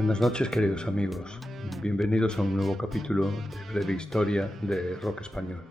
Buenas noches queridos amigos, bienvenidos a un nuevo capítulo de breve historia de rock español.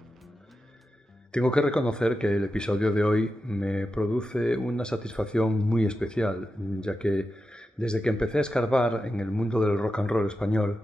Tengo que reconocer que el episodio de hoy me produce una satisfacción muy especial, ya que desde que empecé a escarbar en el mundo del rock and roll español,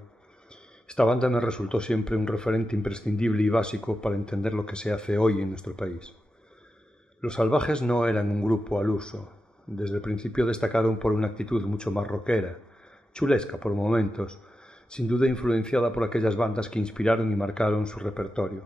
esta banda me resultó siempre un referente imprescindible y básico para entender lo que se hace hoy en nuestro país. Los salvajes no eran un grupo al uso, desde el principio destacaron por una actitud mucho más rockera, chulesca por momentos, sin duda influenciada por aquellas bandas que inspiraron y marcaron su repertorio.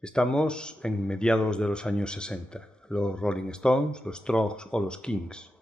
Estamos en mediados de los años 60, los Rolling Stones, los Strokes o los Kings.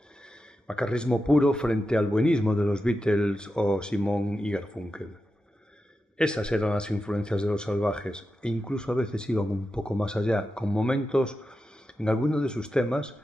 Macarrismo puro frente al buenismo de los Beatles o Simon y Garfunkel. Esas eran las influencias de los salvajes e incluso a veces iban un poco más allá, con momentos en algunos de sus temas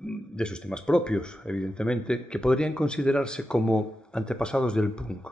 de sus temas propios, evidentemente, que podrían considerarse como antepasados del punk.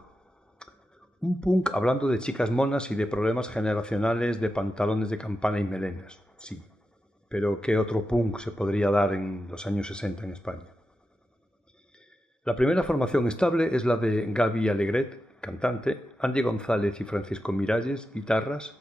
Un punk hablando de chicas monas y de problemas generacionales de pantalones de campana y melenas, sí. Pero ¿qué otro punk se podría dar en los años 60 en España? La primera formación estable es la de Gaby Alegret, cantante, Andy González y Francisco Miralles, guitarras,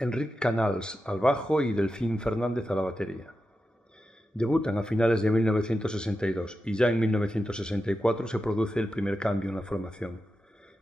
Enrique Canals al bajo y Delfín Fernández a la batería. Debutan a finales de 1962 y ya en 1964 se produce el primer cambio en la formación.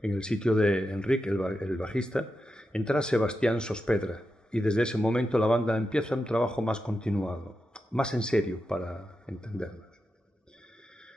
En el sitio de Enrique, el bajista, entra Sebastián Sospedra y desde ese momento la banda empieza un trabajo más continuado, más en serio para entendernos.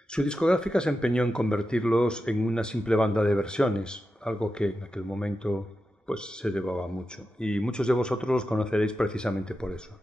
Su discográfica se empeñó en convertirlos en una simple banda de versiones, algo que en aquel momento pues se llevaba mucho, y muchos de vosotros los conoceréis precisamente por eso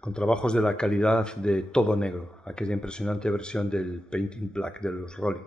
con trabajos de la calidad de Todo Negro, aquella impresionante versión del Painting Black de los Rolling.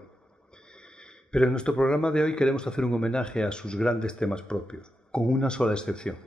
Pero en nuestro programa de hoy queremos hacer un homenaje a sus grandes temas propios, con una sola excepción.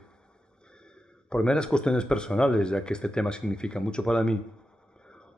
Por meras cuestiones personales, ya que este tema significa mucho para mí,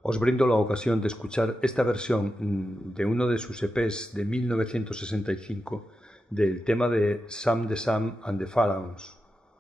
os brindo la ocasión de escuchar esta versión mm, de uno de sus EPs de 1965 del tema de Sam de Sam and the Pharaohs,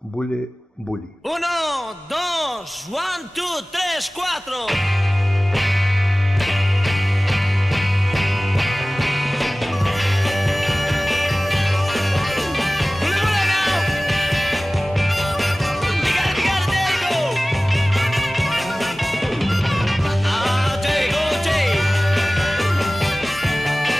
Bully Bully. Uno, dos, one, two, tres, cuatro.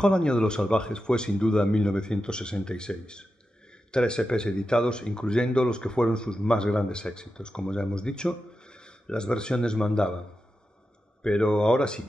Mejor año de los salvajes fue sin duda 1966. Tres EPs editados, incluyendo los que fueron sus más grandes éxitos. Como ya hemos dicho, las versiones mandaban. Pero ahora sí,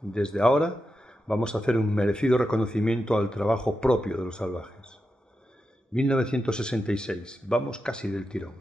desde ahora vamos a hacer un merecido reconocimiento al trabajo propio de los salvajes. 1966, vamos casi del tirón.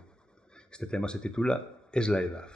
Este tema se titula Es la edad.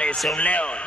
Parece un león.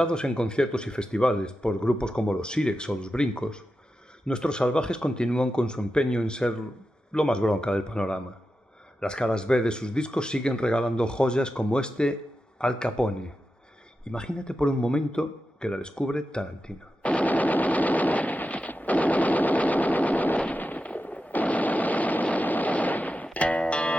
En conciertos y festivales por grupos como los Sirex o los Brincos, nuestros salvajes continúan con su empeño en ser lo más bronca del panorama. Las caras B de sus discos siguen regalando joyas como este Al Capone. Imagínate por un momento que la descubre Tarantino.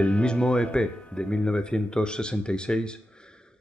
Del mismo EP de 1966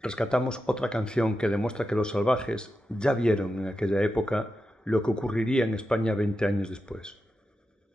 rescatamos otra canción que demuestra que los salvajes ya vieron en aquella época lo que ocurriría en España 20 años después.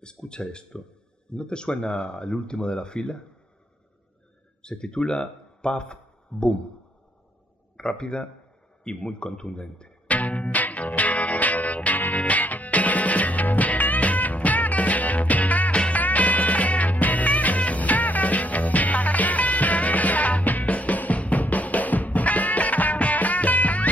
Escucha esto. ¿No te suena al último de la fila? Se titula Puff Boom. Rápida y muy contundente.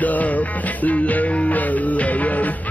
Acabando. Uh, uh, uh, uh.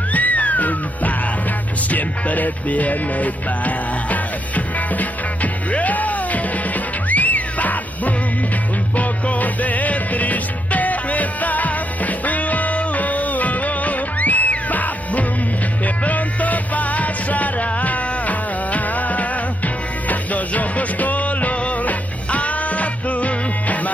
Bum, pa, siempre viene paz.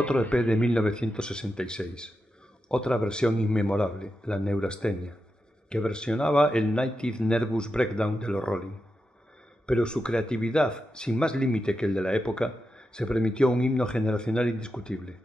Otro EP de 1966, otra versión inmemorable, la Neurastenia, que versionaba el 90th Nervous Breakdown de los Rolling. Pero su creatividad, sin más límite que el de la época, se permitió un himno generacional indiscutible.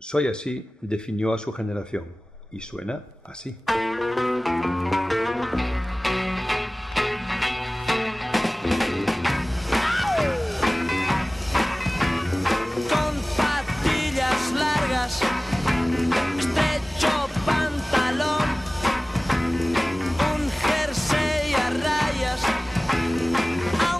Soy así definió a su generación, y suena así.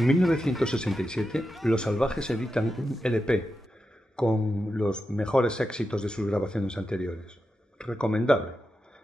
En 1967, Los Salvajes editan un LP con los mejores éxitos de sus grabaciones anteriores. Recomendable,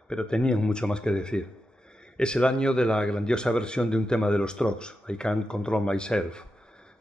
pero tenían mucho más que decir. Es el año de la grandiosa versión de un tema de los Strokes, I Can't Control Myself,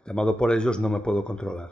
llamado por ellos No me puedo controlar.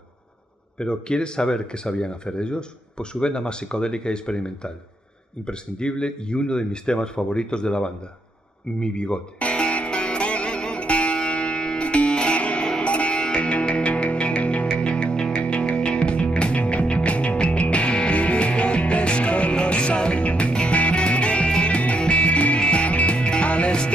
Pero ¿quieres saber qué sabían hacer ellos? Pues su vena más psicodélica y experimental, imprescindible y uno de mis temas favoritos de la banda, Mi bigote.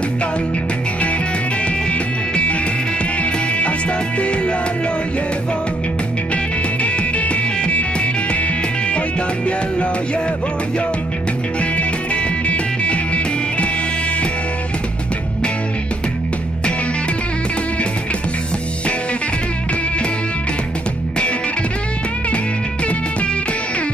Oriental.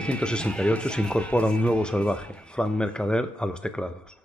1968 se incorpora un nuevo salvaje, Frank Mercader, a los teclados.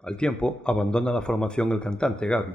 Al tiempo, abandona la formación el cantante Gaby.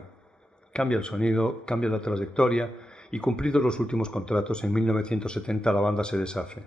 Cambia el sonido, cambia la trayectoria y cumplidos los últimos contratos, en 1970 la banda se deshace.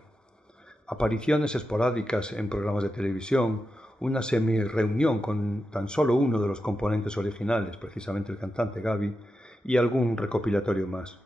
Apariciones esporádicas en programas de televisión, una semi-reunión con tan solo uno de los componentes originales, precisamente el cantante Gaby, y algún recopilatorio más.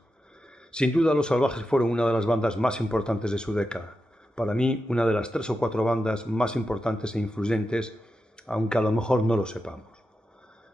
Sin duda, Los Salvajes fueron una de las bandas más importantes de su década. Para mí, una de las tres o cuatro bandas más importantes e influyentes, aunque a lo mejor no lo sepamos.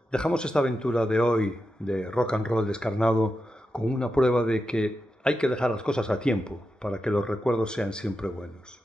Dejamos esta aventura de hoy de rock and roll descarnado con una prueba de que hay que dejar las cosas a tiempo para que los recuerdos sean siempre buenos.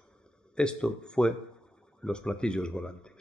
Esto fue Los Platillos Volantes.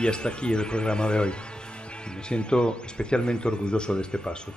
Y hasta aquí el programa de hoy. Me siento especialmente orgulloso de este paso.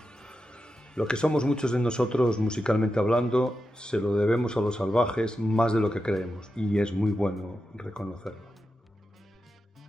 Lo que somos muchos de nosotros musicalmente hablando se lo debemos a los salvajes más de lo que creemos y es muy bueno reconocerlo.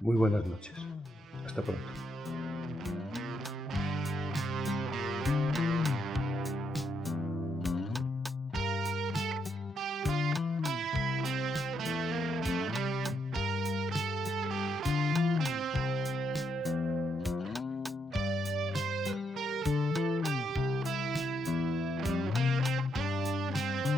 Muy buenas noches. Hasta pronto.